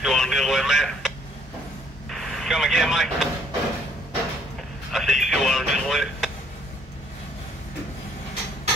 still on deal with Matt? Come again, Mike? I said you still on deal with it?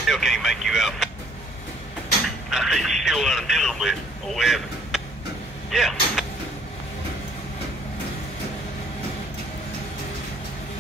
Still can't make you out. I said you still on dealing with it, or whatever. Yeah.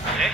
I'm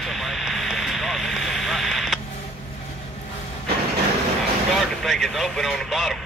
starting to think it's open on the bottom.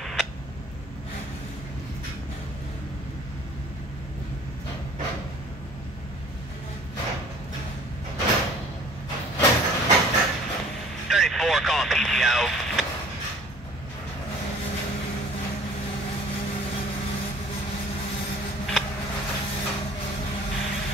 Thirty-four calling PTO.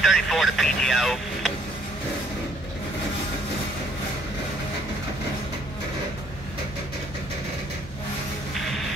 Thirty-four to PTO.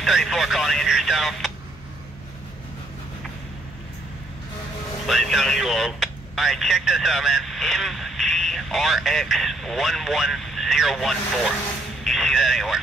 Thirty-four calling Andrewstown. Same town you are. Alright, check this out, man. MGRX11014. You see that anywhere?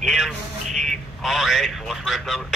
MGRX, what's rest of?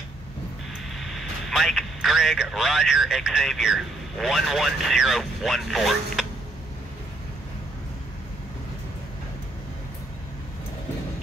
Mike, Greg, Roger, Xavier, 11014.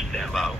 Stand by.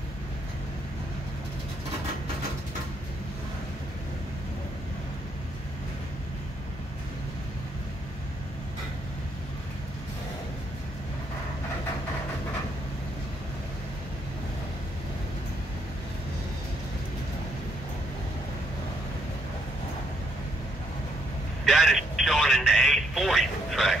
That is showing in the 840 track.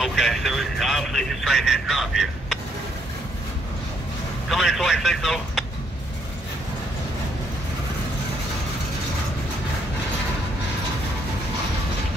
Okay, so obviously his train had dropped here. Come here, 26 oh.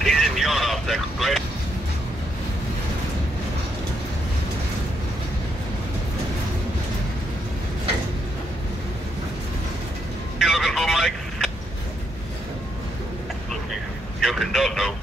He's in yard off correct? You looking for Mike? Your conductor.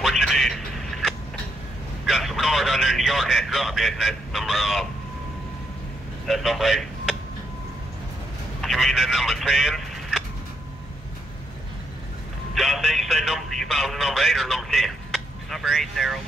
What you need? Got some cars out there in the yard that dropped yet. That number, uh, that number eight. You mean that number ten? John, say you say number, you found number eight or number ten? Number eight, Daryl.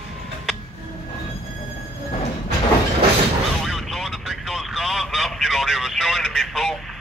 Well, we were told to fix those cars up. You know, they were showing to be full.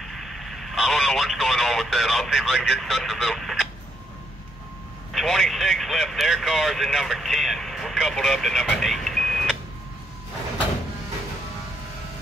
Know what's going on with that. I'll see if I can get in touch with them. 26 left their cars in number 10. We're coupled up to number 8.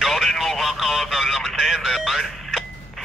Y'all didn't move our cars out of number 10 then, right?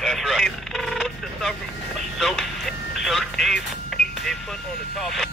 That's right. What's the stuff from So, so, Ace, they put on the top of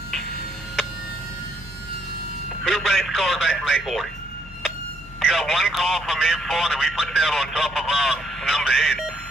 who brings the cars back from 840? You got one call from 840 we put down on top of our number 8.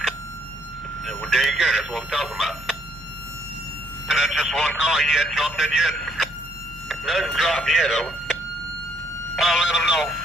Yeah, well, there you go. That's what I'm talking about. And that's just one call. He hadn't dropped that yet. Nothing dropped yet, though. I'll let him know.